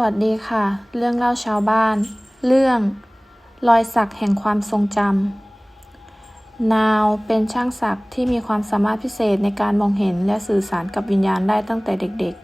วัสดีค่ะ เรื่องเล่าชาวบ้าน เรื่อง รอยสักแห่งความทรงจำนาวเป็นช่างสักดิ์ที่มีความสามารถพิเศษในการมองเห็นและสื่อสารกับวิญญาณได้ตั้งแต่เด็ก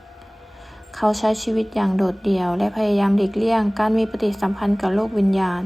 ๆ เขาใช้ชีวิตอย่างโดดเดี่ยว และพยายามหลีกเลี่ยง การมีปฏิสัมพันธ์กับโลกวิญญาณ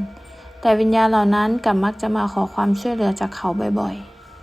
แต่วิญญาณเหล่านั้นกลับมักจะมาขอความช่วยเหลือจากเขาบ่อย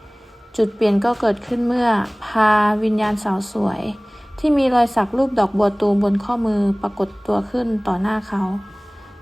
ๆ จุดเปลี่ยนก็เกิดขึ้นเมื่อพาวิญญาณสาวสวย ที่มีรอยสักรูปดอกบัวตูมบนข้อมือปรากฏตัวขึ้นต่อหน้าเขา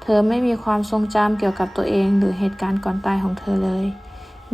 เธอไม่มีความทรงจำเกี่ยวกับตัวเองหรือเหตุการณ์ก่อนตายของเธอเลย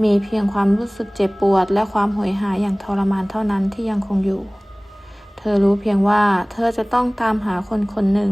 มีเพียงความรู้สึกเจ็บปวด และความโหยหาอย่างทรมานเท่านั้นที่ยังคงอยู่ เธอรู้เพียงว่าเธอจะต้องตามหาคนคนหนึ่ง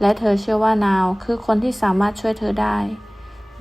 และเธอเชื่อว่านาวคือคนที่สามารถช่วยเธอได้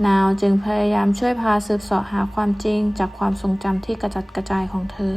นาวจึงพยายามช่วยพาสืบเสาะหาความจริงจากความทรงจำที่กระจัดกระจายของเธอ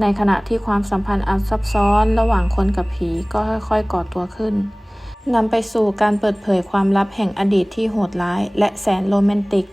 ในขณะที่ความสัมพันธ์อันซับซ้อนระหว่างคนกับผีก็ค่อยๆก่อตัวขึ้นนำไปสู่การเปิดเผยความลับแห่งอดีตที่โหดร้าย และแสนโรแมนติก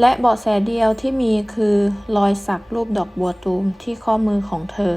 และเบาะแสเดียวที่มีคือรอยสักรูปดอกบัวตูมที่ข้อมือของเธอ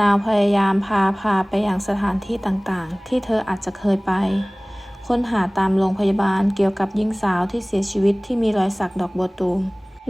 นาวพยายามพาพาไปยังสถานที่ต่างๆ ที่เธออาจจะเคยไป ค้นหาตามโรงพยาบาลเกี่ยวกับหญิงสาวที่เสียชีวิตที่มีรอยสักดอกบัวตูม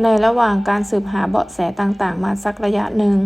ในระหว่างการสืบหาเบาะแสต่างๆ มาสักระยะหนึ่ง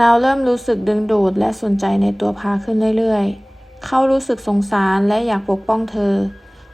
นาวเริ่มรู้สึกดึงดูดและสนใจในตัวพาขึ้นเรื่อยๆ เขารู้สึกสงสารและอยากปกป้องเธอ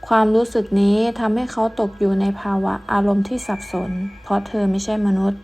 ความรู้สึกนี้ทำให้เขาตกอยู่ในภาวะอารมณ์ที่สับสน เพราะเธอไม่ใช่มนุษย์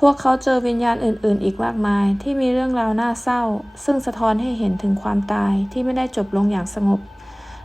พวกเขาเจอวิญญาณอื่นๆ อีกมากมาย ที่มีเรื่องราวน่าเศร้า ซึ่งสะท้อนให้เห็นถึงความตายที่ไม่ได้จบลงอย่างสงบ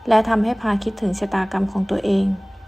และทำให้พาคิดถึงชะตากรรมของตัวเอง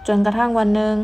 จนกระทั่งวันหนึ่ง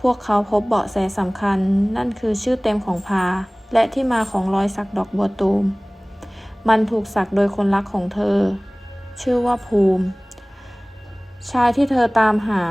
พวกเขาพบเบาะแสสำคัญ นั่นคือชื่อเต็มของพา และที่มาของรอยสักดอกบัวตูม มันถูกสักโดยคนรักของเธอ ชื่อว่าภูมิ ชายที่เธอตามหา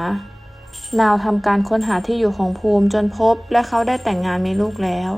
นาวทำการค้นหาที่อยู่ของภูมิจนพบ และเขาได้แต่งงานมีลูกแล้ว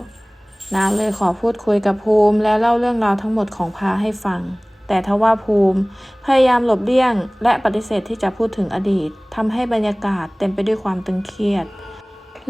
นาวเลยขอพูดคุยกับภูมิ และเล่าเรื่องราวทั้งหมดของพาให้ฟังแต่ทว่าภูมิ พยายามหลบเลี่ยง และปฏิเสธที่จะพูดถึงอดีตทำให้บรรยากาศเต็มไปด้วยความตึงเครียด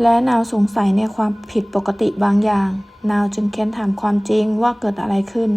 และนาวสงสัยในความผิดปกติบางอย่าง นาวจึงเค้นถามความจริงว่าเกิดอะไรขึ้น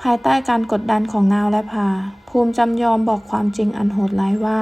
ภายใต้การกดดันของนาวและพา ภูมิจำยอมบอกความจริงอันโหดร้ายว่า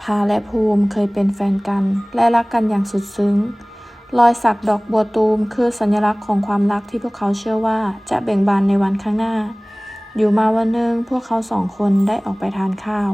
พาและภูมิเคยเป็นแฟนกัน และรักกันอย่างสุดซึ้ง รอยสักดอกบัวตูมคือสัญลักษณ์ของความรักที่พวกเขาเชื่อว่าจะเบ่งบานในวันข้างหน้า อยู่มาวันหนึ่งพวกเขาสองคนได้ออกไปทานข้าว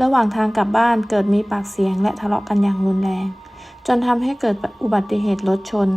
ระหว่างทางกลับบ้านเกิดมีปากเสียงและทะเลาะกันอย่างรุนแรง จนทำให้เกิดอุบัติเหตุรถชน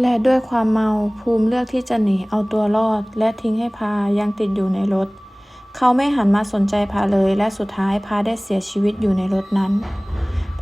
และด้วยความเมาภูมิเลือกที่จะหนีเอาตัวรอด และทิ้งให้พายังติดอยู่ในรถ เขาไม่หันมาสนใจพาเลย และสุดท้ายพาได้เสียชีวิตอยู่ในรถนั้น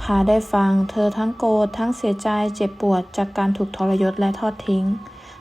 พาได้ฟัง เธอทั้งโกรธทั้งเสียใจเจ็บปวดจากการถูกทรยศและทอดทิ้ง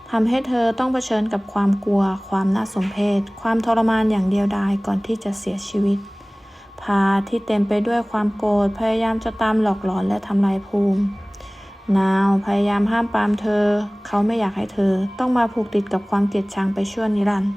ทำให้เธอต้องเผชิญกับความกลัว ความน่าสมเพชความทรมานอย่างเดียวดายก่อนที่จะเสียชีวิต พาที่เต็มไปด้วยความโกรธพยายามจะตามหลอกหลอนและทำลายภูมิ นาวพยายามห้ามปรามเธอ เขาไม่อยากให้เธอ ต้องมาผูกติดกับความเกลียดชังไปชั่วนิรันดร์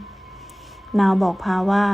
นาวบอกพาว่า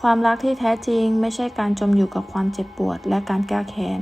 ความรักที่แท้จริงไม่ใช่การจมอยู่กับความเจ็บปวดและการแก้แค้น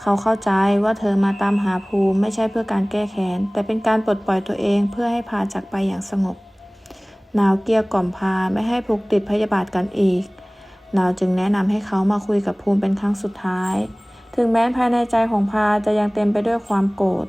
เขาเข้าใจว่าเธอมาตามหาภูมิไม่ใช่เพื่อการแก้แค้น แต่เป็นการปลดปล่อยตัวเองเพื่อให้พาจากไปอย่างสงบ นาวเกียกล่อมพาไม่ให้ผูกติดพยาบาทกันอีก นาวจึงแนะนำให้เขามาคุยกับภูมิเป็นครั้งสุดท้าย ถึงแม้ภายในใจของพาจะยังเต็มไปด้วยความโกรธ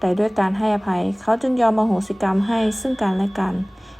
แต่ด้วยการให้อภัย เขาจึงยอมมโหสิกรรมให้ซึ่งกันและกัน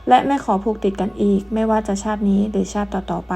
และไม่ขอผูกติดกันอีก ไม่ว่าจะชาตินี้หรือชาติต่อๆไป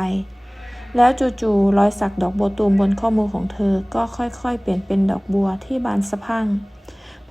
แล้วจู่ๆรอยสักดอกบัวตูมบนข้อมือของเธอ ก็ค่อยๆ เปลี่ยนเป็นดอกบัวที่บานสะพั่ง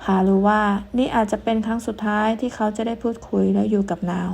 พารู้ว่านี่อาจจะเป็นครั้งสุดท้ายที่เขาจะได้พูดคุยและอยู่กับนาว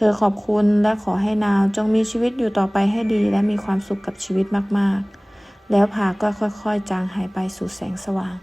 เธอขอบคุณและขอให้นาวจงมีชีวิตอยู่ต่อไปให้ดี และมีความสุขกับชีวิตมากๆ แล้วพาก็ค่อยๆ จางหายไปสู่แสงสว่าง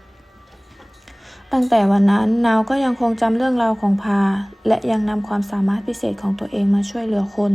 ตั้งแต่วันนั้นนาวก็ยังคงจำเรื่องราวของพา และยังนำความสามารถพิเศษของตัวเองมาช่วยเหลือคน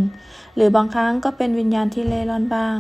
หรือบางครั้งก็เป็นวิญญาณที่เล่ร่อนบ้าง